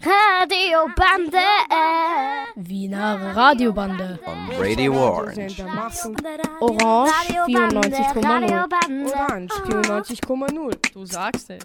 Radiobande. Wiener Radiobande. On Radio Orange. Orange 94,0. Orange 94,0. Du sagst es.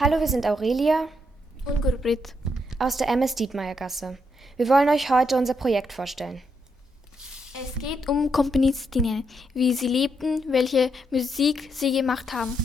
Hallo, wir sind Aurelia und Gurbrit aus der MS Dietmeier Gasse. Wir wollen euch heute unser Projekt vorstellen. Es geht um Komponistinnen, wie sie lebten, welche Musik sie gemacht haben.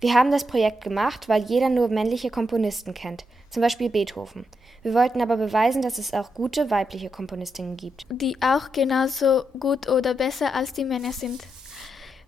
Wir haben das Projekt gemacht, weil jeder nur männliche Komponisten kennt, zum Beispiel Beethoven. Wir wollten aber beweisen, dass es auch gute weibliche Komponistinnen gibt. Die auch genauso gut oder besser als die Männer sind.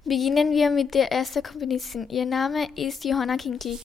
Beginnen wir mit der ersten Komponistin. Ihr Name ist Johanna Kinkel.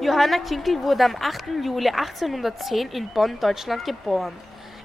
Johanna Kinkel wurde am 8. Juli 1810 in Bonn, Deutschland geboren.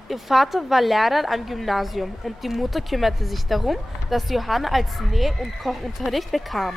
Ihr Vater war Lehrer am Gymnasium und die Mutter kümmerte sich darum, dass Johanna als Näh- und Kochunterricht bekam.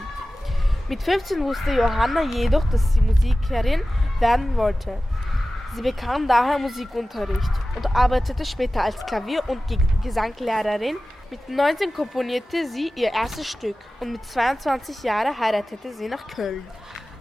Mit 15 wusste Johanna jedoch, dass sie Musikerin werden wollte. Sie bekam daher Musikunterricht und arbeitete später als Klavier- und Gesanglehrerin. Mit 19 komponierte sie ihr erstes Stück und mit 22 Jahren heiratete sie nach Köln.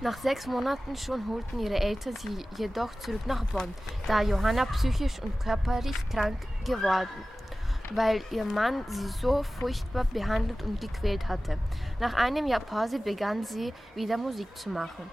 Nach sechs Monaten schon holten ihre Eltern sie jedoch zurück nach Bonn, da Johanna psychisch und körperlich krank geworden, weil ihr Mann sie so furchtbar behandelt und gequält hatte. Nach einem Jahr Pause begann sie wieder Musik zu machen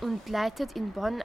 und leitet in Bonn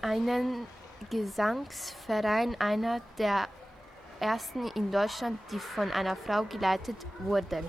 einen Gesangsverein, einer der ersten in Deutschland, die von einer Frau geleitet wurde.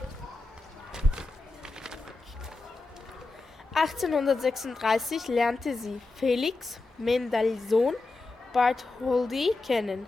1836 lernte sie Felix Mendelssohn Bartholdy kennen,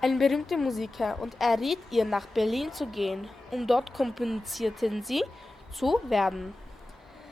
ein berühmter Musiker, und er riet ihr nach Berlin zu gehen, um dort Komponizierten zu werden.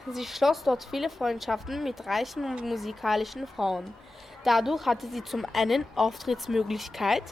Sie schloss dort viele Freundschaften mit reichen und musikalischen Frauen. Dadurch hatte sie zum einen Auftrittsmöglichkeit,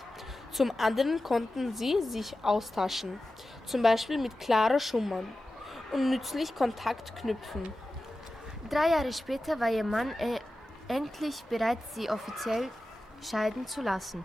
zum anderen konnten sie sich austauschen, zum Beispiel mit Clara Schumann, und nützlich Kontakt knüpfen. Drei Jahre später war ihr Mann äh, endlich bereit, sie offiziell scheiden zu lassen,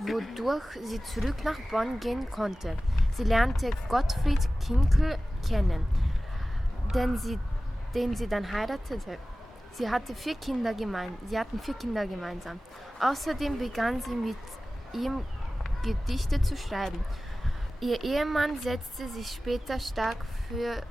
wodurch sie zurück nach Bonn gehen konnte. Sie lernte Gottfried Kinkel kennen, den sie, den sie dann heiratete. Sie hatte vier Kinder gemein, sie hatten vier Kinder gemeinsam. Außerdem begann sie mit ihm Gedichte zu schreiben. Ihr Ehemann setzte sich später stark für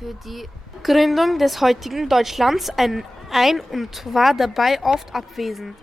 für die Gründung des heutigen Deutschlands ein, ein und war dabei oft abwesend,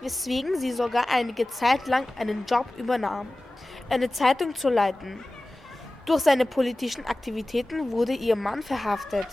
weswegen sie sogar einige Zeit lang einen Job übernahm, eine Zeitung zu leiten. Durch seine politischen Aktivitäten wurde ihr Mann verhaftet.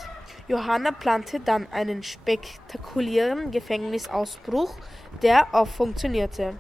Johanna plante dann einen spektakulären Gefängnisausbruch, der auch funktionierte.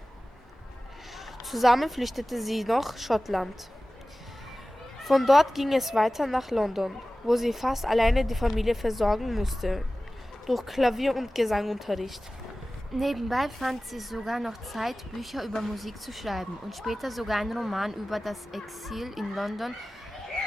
Zusammen flüchtete sie nach Schottland. Von dort ging es weiter nach London wo sie fast alleine die Familie versorgen musste, durch Klavier- und Gesangunterricht. Nebenbei fand sie sogar noch Zeit, Bücher über Musik zu schreiben und später sogar einen Roman über das Exil in London.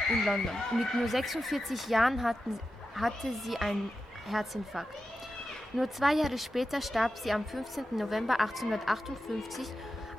In London. Mit nur 46 Jahren hatten, hatte sie einen Herzinfarkt. Nur zwei Jahre später starb sie am 15. November 1858,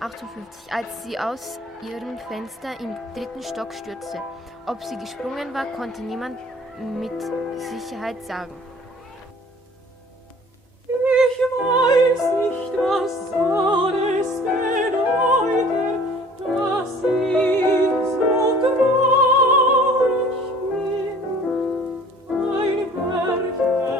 58, als sie aus ihrem Fenster im dritten Stock stürzte. Ob sie gesprungen war, konnte niemand mit Sicherheit sagen.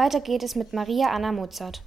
Weiter geht es mit Maria Anna Mozart.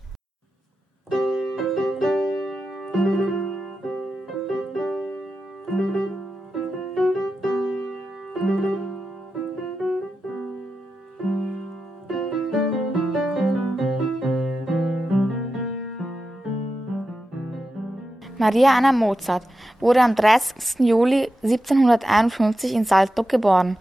Maria Anna Mozart wurde am 30. Juli 1751 in Salzburg geboren.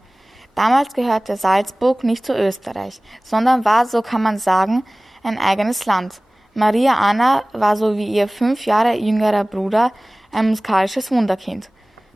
Damals gehörte Salzburg nicht zu Österreich, sondern war, so kann man sagen, ein eigenes Land. Maria Anna war so wie ihr fünf Jahre jüngerer Bruder ein musikalisches Wunderkind.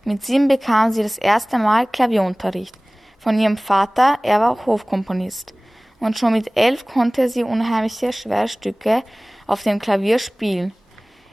Mit sieben bekam sie das erste Mal Klavierunterricht von ihrem Vater, er war Hofkomponist. Und schon mit elf konnte sie unheimliche schwere Stücke auf dem Klavier spielen.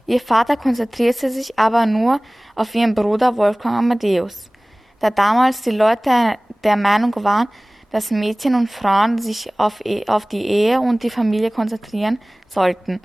Ihr Vater konzentrierte sich aber nur auf ihren Bruder Wolfgang Amadeus, da damals die Leute der Meinung waren, dass Mädchen und Frauen sich auf, e auf die Ehe und die Familie konzentrieren sollten.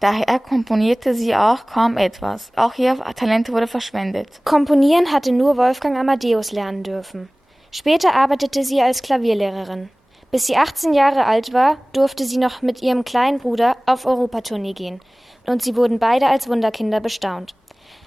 Daher komponierte sie auch kaum etwas. Auch ihr Talent wurde verschwendet. Komponieren hatte nur Wolfgang Amadeus lernen dürfen. Später arbeitete sie als Klavierlehrerin. Bis sie 18 Jahre alt war, durfte sie noch mit ihrem kleinen Bruder auf Europatournee gehen, und sie wurden beide als Wunderkinder bestaunt.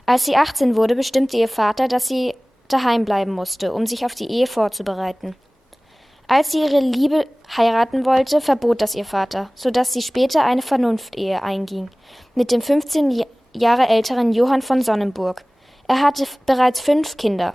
Als sie 18 wurde, bestimmte ihr Vater, dass sie daheim bleiben musste, um sich auf die Ehe vorzubereiten. Als sie ihre Liebe heiraten wollte, verbot das ihr Vater, so dass sie später eine Vernunftehe einging mit dem 15 Jahre älteren Johann von Sonnenburg. Er hatte bereits fünf Kinder.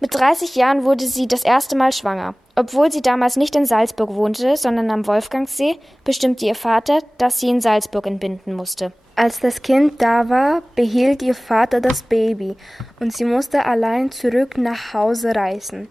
Mit 30 Jahren wurde sie das erste Mal schwanger. Obwohl sie damals nicht in Salzburg wohnte, sondern am Wolfgangsee, bestimmte ihr Vater, dass sie in Salzburg entbinden musste. Als das Kind da war, behielt ihr Vater das Baby und sie musste allein zurück nach Hause reisen.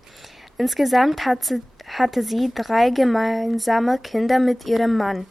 Insgesamt hatte sie drei gemeinsame Kinder mit ihrem Mann,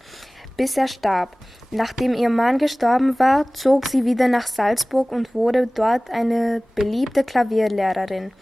bis er starb. Nachdem ihr Mann gestorben war, zog sie wieder nach Salzburg und wurde dort eine beliebte Klavierlehrerin.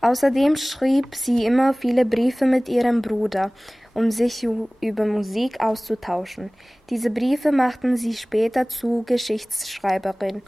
Außerdem schrieb sie immer viele Briefe mit ihrem Bruder, um sich über Musik auszutauschen. Diese Briefe machten sie später zu Geschichtsschreiberin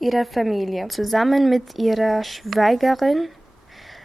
ihrer Familie. Zusammen mit ihrer Schweigerin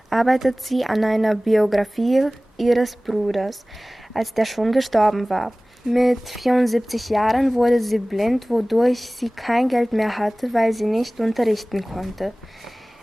arbeitet sie an einer Biografie ihres Bruders, als der schon gestorben war. Mit 74 Jahren wurde sie blind, wodurch sie kein Geld mehr hatte, weil sie nicht unterrichten konnte.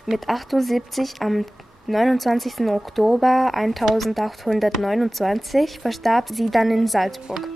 Mit 78 am 29. Oktober 1829 verstarb sie dann in Salzburg.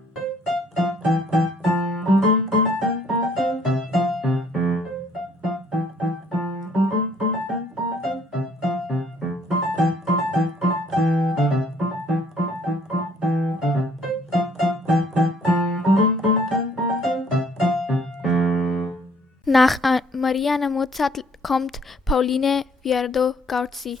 Mariana Mozart kommt Pauline Viardot-Garzi.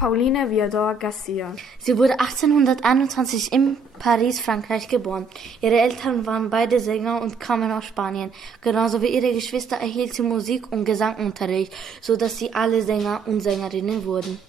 Pauline Viardot Garcia. Sie wurde 1821 in Paris, Frankreich geboren. Ihre Eltern waren beide Sänger und kamen aus Spanien. Genauso wie ihre Geschwister erhielt sie Musik- und Gesangunterricht, so dass sie alle Sänger und Sängerinnen wurden.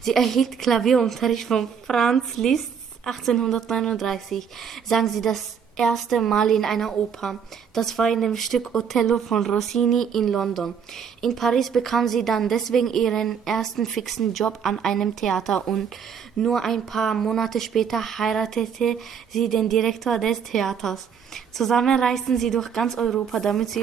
Sie erhielt Klavierunterricht von Franz Liszt 1839. Sang sie das erste Mal in einer Oper. Das war in dem Stück Othello von Rossini in London. In Paris bekam sie dann deswegen ihren ersten fixen Job an einem Theater und nur ein paar Monate später heiratete sie den Direktor des Theaters. Zusammen reisten sie durch ganz Europa, damit sie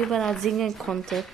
überall singen konnte.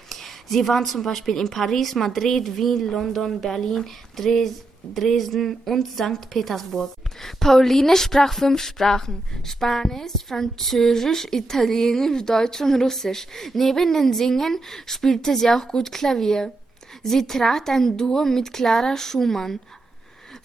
Sie waren zum Beispiel in Paris, Madrid, Wien, London, Berlin, Dresden, Dresden und St. Petersburg. Pauline sprach fünf Sprachen: Spanisch, Französisch, Italienisch, Deutsch und Russisch. Neben den Singen spielte sie auch gut Klavier. Sie trat ein Duo mit Clara Schumann.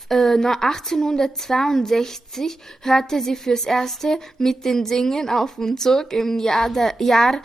Äh, 1862 hörte sie fürs erste mit den Singen auf und zog im Jahr, Jahr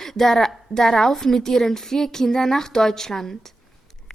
darauf mit ihren vier Kindern nach Deutschland.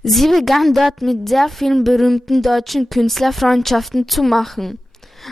Sie begann dort mit sehr vielen berühmten deutschen Künstlern Freundschaften zu machen.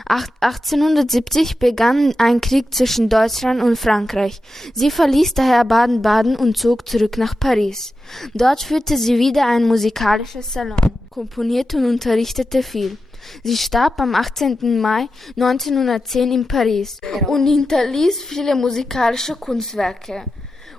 1870 begann ein Krieg zwischen Deutschland und Frankreich. Sie verließ daher Baden-Baden und zog zurück nach Paris. Dort führte sie wieder ein musikalisches Salon, komponierte und unterrichtete viel. Sie starb am 18. Mai 1910 in Paris und hinterließ viele musikalische Kunstwerke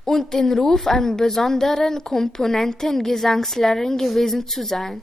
und den Ruf, einer besonderen Komponenten-Gesangslehrerin gewesen zu sein.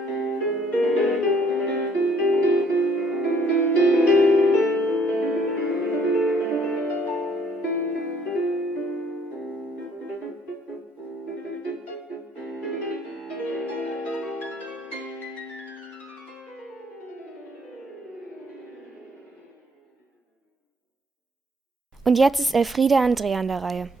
Und jetzt ist Elfriede André an der Reihe.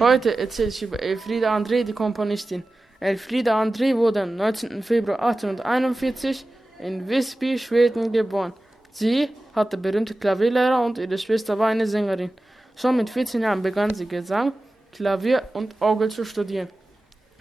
Heute erzähle ich über Elfriede André, die Komponistin. Elfriede André wurde am 19. Februar 1841 in Visby, Schweden geboren. Sie hatte berühmte Klavierlehrer und ihre Schwester war eine Sängerin. Schon mit 14 Jahren begann sie Gesang, Klavier und Orgel zu studieren.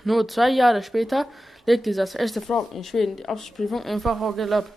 Nur zwei Jahre später legte sie als erste Frau in Schweden die Abschlussprüfung im Fach Orgel ab.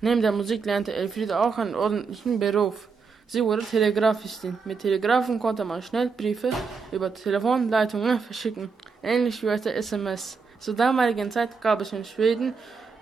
Neben der Musik lernte Elfriede auch einen ordentlichen Beruf. Sie wurde Telegrafistin. Mit Telegrafen konnte man schnell Briefe über Telefonleitungen verschicken, ähnlich wie heute SMS. Zur damaligen Zeit gab es in Schweden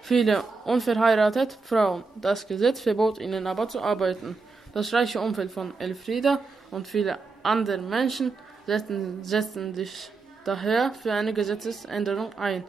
viele unverheiratete Frauen. Das Gesetz verbot ihnen aber zu arbeiten. Das reiche Umfeld von Elfrieda und viele andere Menschen setzten, setzten sich daher für eine Gesetzesänderung ein.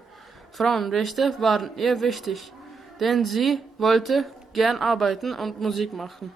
Frauenrechte waren ihr wichtig, denn sie wollte gern arbeiten und Musik machen.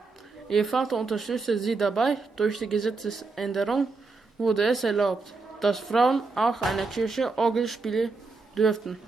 Ihr Vater unterstützte sie dabei. Durch die Gesetzesänderung wurde es erlaubt, dass Frauen auch in der Kirche Orgel spielen dürften.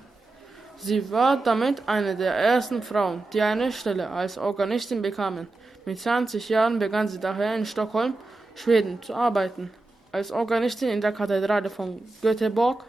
Sie war damit eine der ersten Frauen, die eine Stelle als Organistin bekamen. Mit 20 Jahren begann sie daher in Stockholm, Schweden, zu arbeiten. Als Organistin in der Kathedrale von Göteborg.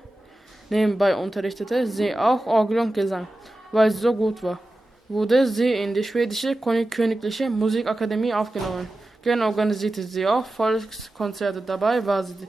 Nebenbei unterrichtete sie auch Orgel und Gesang, weil sie so gut war wurde sie in die schwedische Königliche Musikakademie aufgenommen. Gern organisierte sie auch Volkskonzerte. Dabei war sie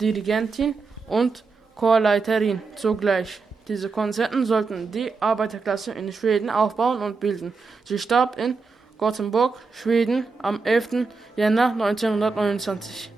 Dirigentin und Chorleiterin zugleich. Diese Konzerte sollten die Arbeiterklasse in Schweden aufbauen und bilden. Sie starb in Gothenburg, Schweden, am 11. Jänner 1929.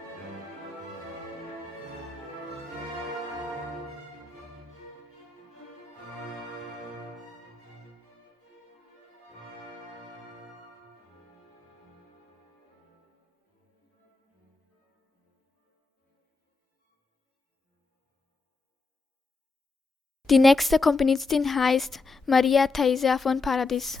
Die nächste Komponistin heißt Maria Theresia von Paradis.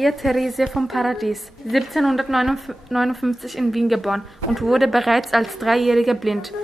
Maria Theresia vom Paradies, 1759 in Wien geboren und wurde bereits als Dreijährige blind.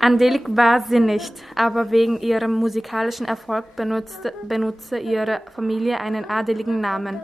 Angelique war sie nicht, aber wegen ihrem musikalischen Erfolg benutzte, benutzte ihre Familie einen adeligen Namen.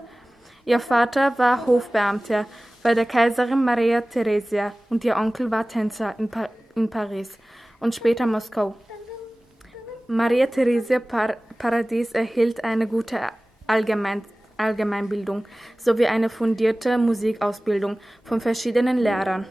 Ihr Vater war Hofbeamter bei der Kaiserin Maria Theresia und ihr Onkel war Tänzer in, pa in Paris und später Moskau. Maria Theresia Par Paradies erhielt eine gute Allgemein Allgemeinbildung sowie eine fundierte Musikausbildung von verschiedenen Lehrern,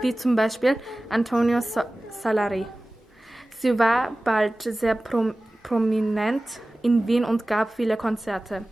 wie zum Beispiel Antonio Salari. Sie war bald sehr prom prominent in Wien und gab viele Konzerte.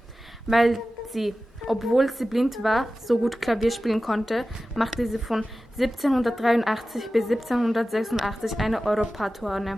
Weil sie, obwohl sie blind war, so gut Klavier spielen konnte, machte sie von 1783 bis 1786 eine Europatournee,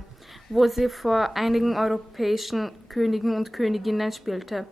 wo sie vor einigen europäischen Königen und Königinnen spielte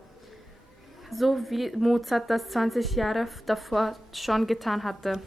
so wie Mozart das 20 Jahre davor schon getan hatte.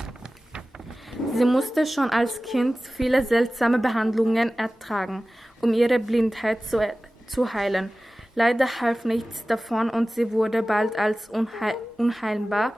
Sie musste schon als Kind viele seltsame Behandlungen ertragen, um ihre Blindheit zu, zu heilen. Leider half nichts davon und sie wurde bald als unheil unheilbar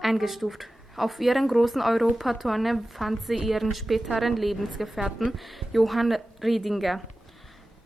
eingestuft. Auf ihren großen Europatournee fand sie ihren späteren Lebensgefährten Johann Riedinger,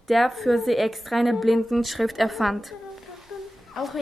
der für sie extra eine Blindenschrift erfand. Auch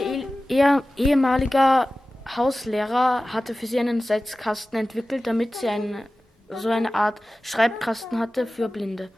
ihr ehemaliger Hauslehrer hatte für sie einen Setzkasten entwickelt, damit sie eine, so eine Art Schreibkasten hatte für Blinde.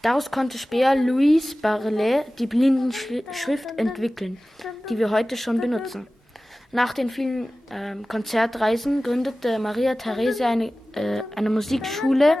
Daraus konnte später Louise Barlet die Blindenschrift entwickeln, die wir heute schon benutzen. Nach den vielen äh, Konzertreisen gründete Maria Theresia eine, äh, eine Musikschule,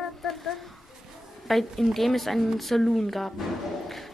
bei, in dem es einen Saloon gab.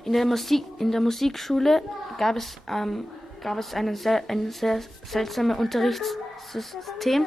In der, Musik, in der Musikschule gab es ähm, gab es einen sehr, ein sehr seltsames Unterrichtssystem,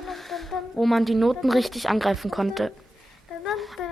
wo man die Noten richtig angreifen konnte.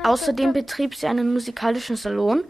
Außerdem betrieb sie einen musikalischen Salon,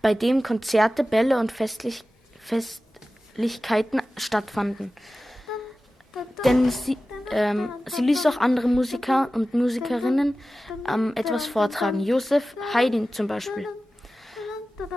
bei dem Konzerte, Bälle und Festlich Festlichkeiten stattfanden. Denn sie, ähm, sie ließ auch andere Musiker und Musikerinnen ähm, etwas vortragen. Josef Haydn zum Beispiel.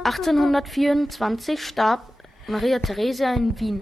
1824 starb Maria Theresia in Wien,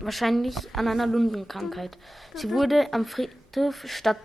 wahrscheinlich an einer Lungenkrankheit. Sie wurde am Friedhof Stadt,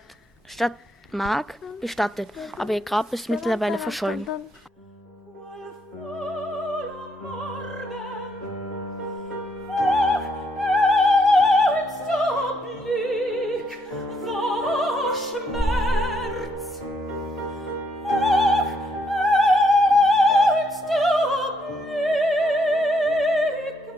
Stadtmark bestattet, aber ihr Grab ist mittlerweile verschollen.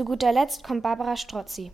Zu guter Letzt kommt Barbara Strozzi.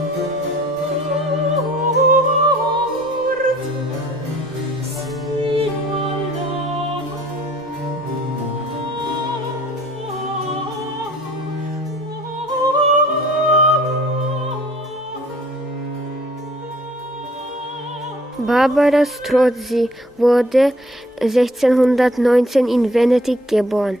Barbara Strozzi wurde 1619 in Venedig geboren.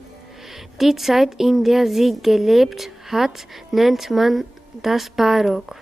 Die Zeit, in der sie gelebt hat, nennt man das Barock.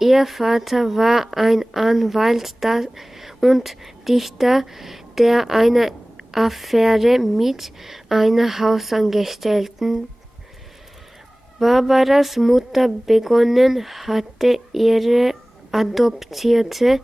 Ihr Vater war ein Anwalt und Dichter, der eine Affäre mit einer Hausangestellten Barbaras Mutter begonnen hatte, ihre adoptierte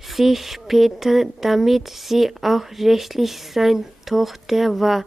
sie später, damit sie auch rechtlich seine Tochter war.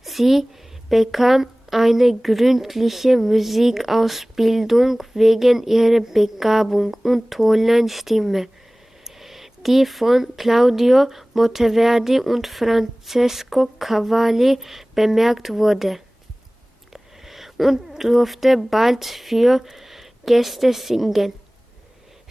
Sie bekam eine gründliche Musikausbildung wegen ihrer Begabung und tollen Stimme, die von Claudio Monteverdi und Francesco Cavalli bemerkt wurde, und durfte bald für Gäste singen.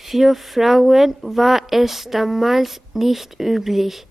Für Frauen war es damals nicht üblich,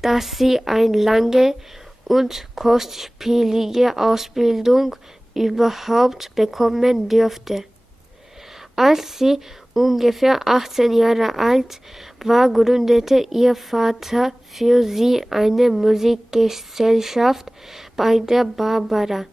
dass sie eine lange und kostspielige Ausbildung überhaupt bekommen dürfte. Als sie ungefähr 18 Jahre alt war, gründete ihr Vater für sie eine Musikgesellschaft, bei der Barbara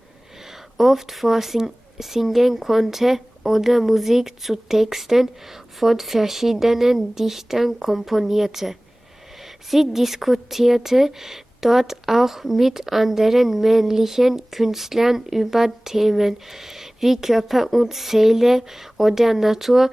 oft vorsingen konnte oder Musik zu Texten von verschiedenen Dichtern komponierte. Sie diskutierte dort auch mit anderen männlichen Künstlern über Themen wie Körper und Seele oder Natur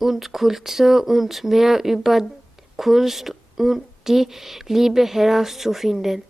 und Kultur und mehr über Kunst und die Liebe herauszufinden.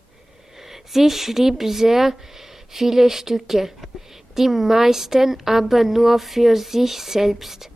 Sie schrieb sehr viele Stücke die meisten aber nur für sich selbst.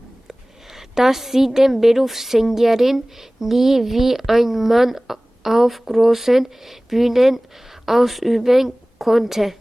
Dass sie den Beruf Sängerin nie wie ein Mann auf großen Bühnen ausüben konnte.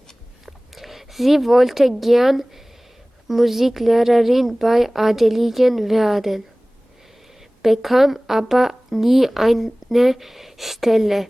Sie wollte gern Musiklehrerin bei Adeligen werden, bekam aber nie eine Stelle.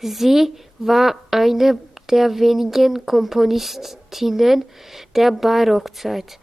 Sie war eine der wenigen Komponistinnen der Barockzeit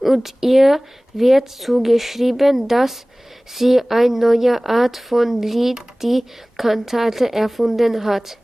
und ihr wird zugeschrieben, dass sie eine neue Art von Lied, die Kantate, erfunden hat.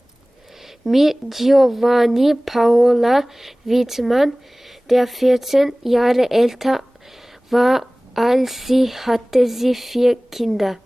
Mit Giovanni Paola Wittmann, der 14 Jahre älter war als sie, hatte sie vier Kinder.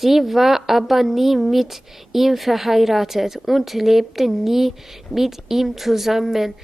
Sie war aber nie mit ihm verheiratet und lebte nie mit ihm zusammen,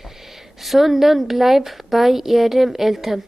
sondern blieb bei ihren Eltern.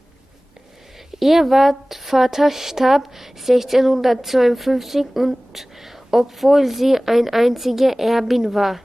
Ihr Vater starb 1652 und obwohl sie ein einzige Erbin war,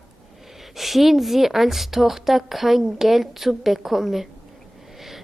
schien sie als Tochter kein Geld zu bekommen.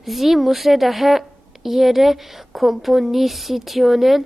Sie musste daher ihre Kompositionen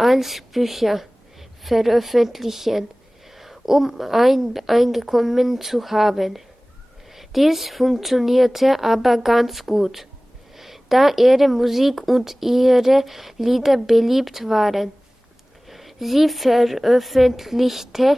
als Bücher veröffentlichen, um ein Einkommen zu haben. Dies funktionierte aber ganz gut, da ihre Musik und ihre Lieder beliebt waren. Sie veröffentlichte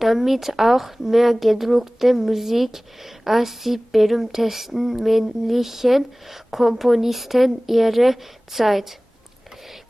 damit auch mehr gedruckte Musik als die berühmtesten männlichen Komponisten ihrer Zeit.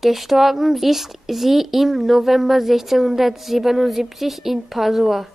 Gestorben ist sie im November 1677 in Padua,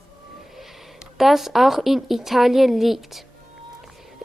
das auch in Italien liegt.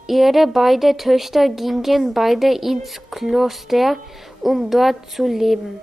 Ihre beiden Töchter gingen beide ins Kloster, um dort zu leben.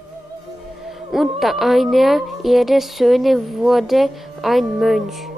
Und einer ihrer Söhne wurde ein Mönch.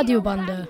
Radiobande.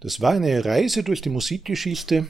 Das war eine Reise durch die Musikgeschichte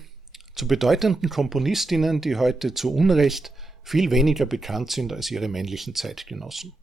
zu bedeutenden Komponistinnen, die heute zu Unrecht viel weniger bekannt sind als ihre männlichen Zeitgenossen.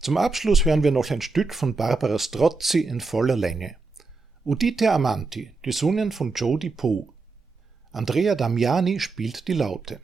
Zum Abschluss hören wir noch ein Stück von Barbara Strozzi in voller Länge. Udite Amanti, gesungen von Jody Poe. Andrea Damiani spielt die Laute.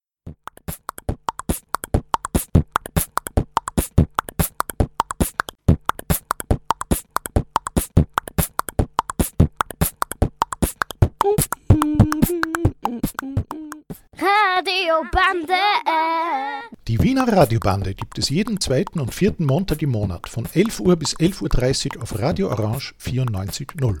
Radiobande gibt es jeden zweiten und vierten Montag im Monat von 11 Uhr bis 11.30 Uhr auf Radio Orange 94.0.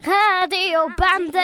Radiobande.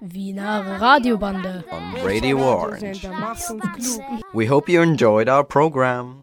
Wiener Radiobande. On Radio Orange. We hope you enjoyed our program.